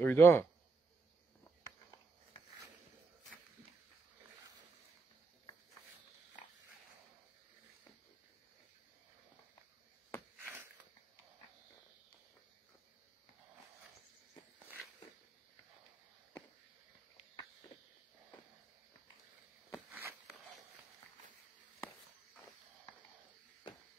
There we go.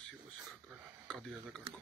იყოს იყოს კადია და კარგო.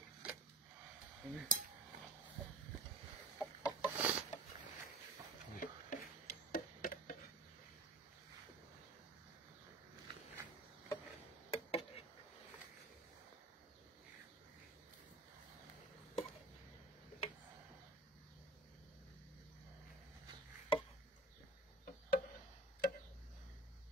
ამი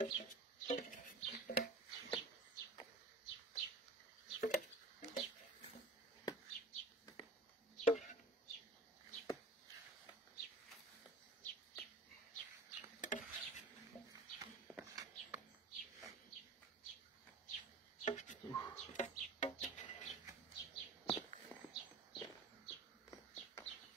Oof.